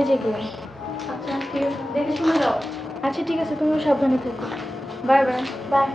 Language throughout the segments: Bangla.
কলেজে গেলাম আচ্ছা ঠিক আছে। দেখে শুনে যাও। আচ্ছা ঠিক আছে তুমিও সাবধানে থেকো। Bye bye. বাই।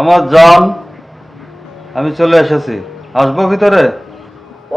আমার জান আমি চলে এসেছি। আসব ভিতরে?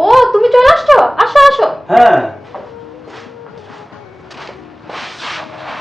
ও তুমি চলে আসছো? আসো আসো। হ্যাঁ।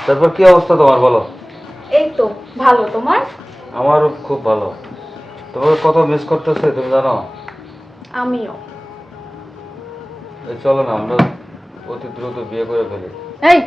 তারপর কি অবস্থা তোমার বলো? এই তো ভালো। তোমার? আমারও খুব ভালো। তোমাকে কত মিস করতেছে তুমি জানো? আমিও। এই চলো না আমরা অতি দ্রুত বিয়ে করে ফেলি। এই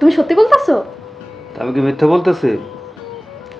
তুমি সত্যি বলতেছো? আমি কি মিথ্যে বলতেছি?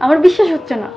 আমার বিশ্বাস হচ্ছে না।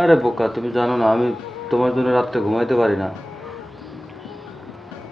আরে বোকা তুমি জানো না আমি তোমার জন্য রাত্রে ঘুমাইতে পারি না।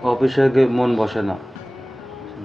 অফিসে গিয়ে মন বসে না।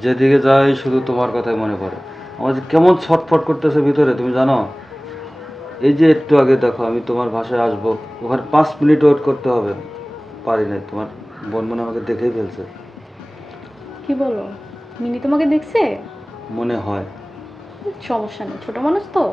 যেদিকে যাই শুধু তোমার কথাই মনে পড়ে। আমার কেমন ছটফট করতেছে ভিতরে তুমি জানো? এই যে একটু আগে দেখো আমি তোমার ভাষায় আসব। ওখানে পাঁচ মিনিট ওয়েট করতে হবে। পারি নাই তোমার বোন মনে আমাকে দেখেই ফেলছে। কি বলো? মিনি তোমাকে দেখছে? মনে হয়। সমস্যা নেই ছোট মানুষ তো।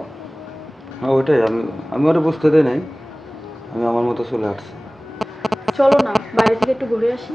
হ্যাঁ ওইটাই আমি আমি ওরা বুঝতে দেই নাই। আমি আমার মতো চলে আসছি। চলো না বাইরে থেকে একটু ঘুরে আসি।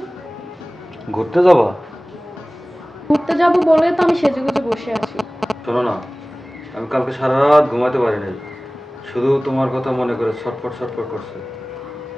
ঘুরতে যাবা? ঘুরতে যাব বলে তো আমি সেজে গুজে বসে আছি। শোনো না আমি কালকে সারা রাত ঘুমাতে পারি নাই। শুধু তোমার কথা মনে করে ছটফট ছটফট করছে।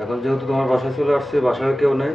এখন যেহেতু তোমার বাসায় চলে আসছে বাসায় কেউ নেই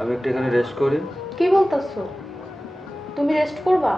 আমি একটু এখানে রেস্ট করি। কি বলতেছো? তুমি রেস্ট করবা?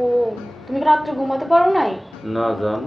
ও তুমি রাত্রে ঘুমাতে পারো নাই? না জান।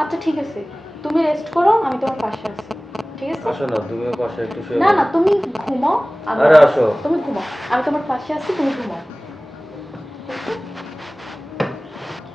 আচ্ছা ঠিক আছে। তুমি রেস্ট করো আমি তোমার পাশে আছি। ঠিক আছে? আসো না তুমিও পাশে একটু শুয়ে না না তুমি ঘুমাও আরে আসো। তুমি ঘুমাও। আমি তোমার পাশে আছি তুমি ঘুমাও।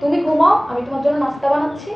তুমি ঘুমাও, আমি তোমার জন্য নাস্তা বানাচ্ছি।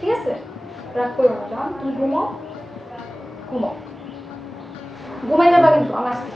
ঠিক আছে? রাগ করো না তুমি ঘুমাও। ঘুমাও। ঘুমাই যাবা কিন্তু, আমি আসছি।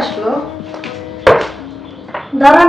আসলো। দাঁড়ান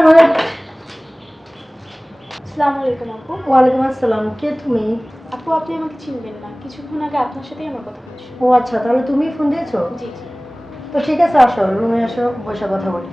আসসালামু আলাইকুম আপু। ওয়ালাইকুম আসসালাম। কে তুমি? আপু আপনি আমাকে চিনবেন না। কিছুক্ষণ আগে আপনার সাথেই আমার কথা বলছি ও আচ্ছা তাহলে তুমি ফোন দিয়েছ? জি জি। তো ঠিক আছে আসো রুমে আসো বসে কথা বলি।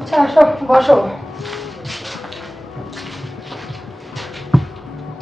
আচ্ছা আসো বসো।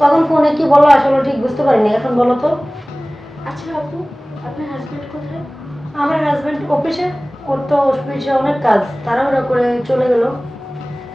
তখন ফোনে কি বলো আসলে ঠিক বুঝতে পারিনি এখন বলো তো। আচ্ছা আপু আপনার হাজবেন্ড কোথায়? আমার হাজবেন্ড অফিসে ওর তো অফিসে অনেক কাজ তাড়াহুড়া করে চলে গেল।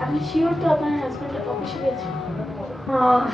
আপনি শিওর তো আপনার হাজবেন্ড অফিসে গেছে?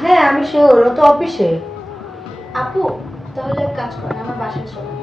হ্যাঁ আমি শিওর ও তো অফিসে আপু তাহলে এক কাজ করেন আমার বাসায় চলেন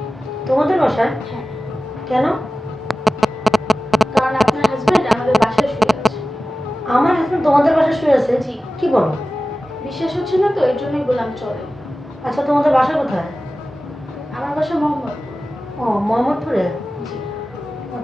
তোমাদের বাসায়? হ্যাঁ। কেন? কারণ আপনার হাজবেন্ড আমাদের বাসায় শুয়ে আছে। আমার হাজবেন্ড তোমাদের বাসায় শুয়ে আছে? জি। কি বলো? বিশ্বাস হচ্ছে না তো এর জন্যই বললাম চলে আচ্ছা তোমাদের বাসা কোথায়? আমার বাসা মোহাম্মদ ও মোহাম্মদপুরে?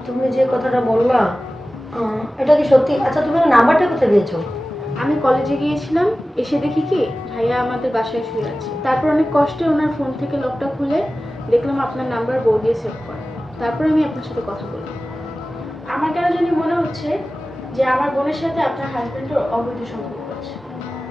তুমি যে কথাটা বললা এটা কি সত্যি? আচ্ছা তুমি নাম্বারটা কোথায় পেয়েছ? আমি কলেজে গিয়েছিলাম এসে দেখি কি ভাইয়া আমাদের বাসায় শুয়ে আছে। তারপর অনেক কষ্টে ওনার ফোন থেকে লকটা খুলে দেখলাম আপনার নাম্বার বউ দিয়ে সেভ করা। তারপর আমি আপনার সাথে কথা বললাম। আমার কেন জানি মনে হচ্ছে যে আমার বোনের সাথে আপনার হাজবেন্ডের অবৈধ সম্পর্ক আছে।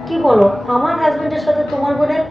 কি বলো? আমার হাজবেন্ডের সাথে তোমার বোনের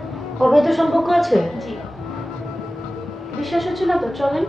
অবৈধ সম্পর্ক আছে? জি। বিশ্বাস হচ্ছে না তো? চলেন।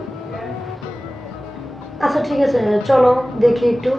আচ্ছা ঠিক আছে চলো দেখি একটু।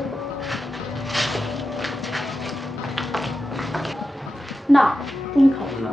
না তুমি খাও। না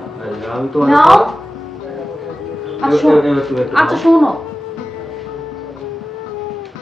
আমি তোমার নাও। আচ্ছা আচ্ছা। শোনো।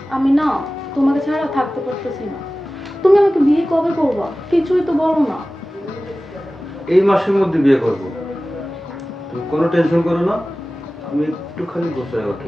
আমি না তোমাকে ছাড়া থাকতে পারতেছি না। তুমি আমাকে বিয়ে কবে করবা? কিছুই তো বলো না। এই মাসের মধ্যে বিয়ে করব। তুমি কোনো টেনশন করো না। আমি একটু খালি গোছায় ওঠি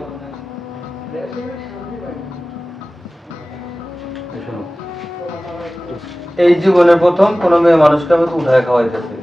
এই জীবনের প্রথম কোনো মেয়ে মানুষকে আমি উঠায় খাওয়াইতেছি।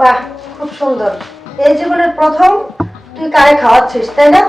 বাহ খুব সুন্দর। এই জীবনের প্রথম তুই কারে খাওয়াচ্ছিস তাই না?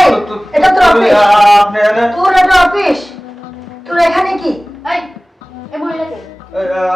এই, এটা তোর অফিস। আপনি তোর এটা অফিস তোর এখানে কি? এই এ মহিলাকে।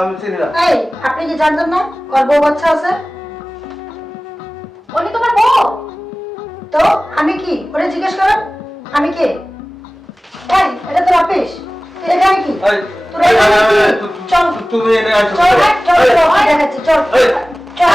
আমি চিনি না। এই আপনি কি জানতেন না? ওর বউ বাচ্চা আছে। উনি তোমার বউ? তো আমি কি? ওরে জিজ্ঞেস করেন আমি কে? এই এটা তোর অফিস এখানে কি? চল। তুমি এনে চল চল। দেখাচ্ছি চল। চল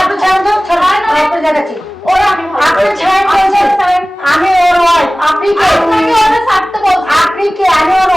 আপনি ছাড়েন তো চল অফিস দেখাচ্ছি। ওরা আমি আপনি ছাড়েন আমি ওর ওয়াইফ আপনি কে? আপনি কে? আমি ওর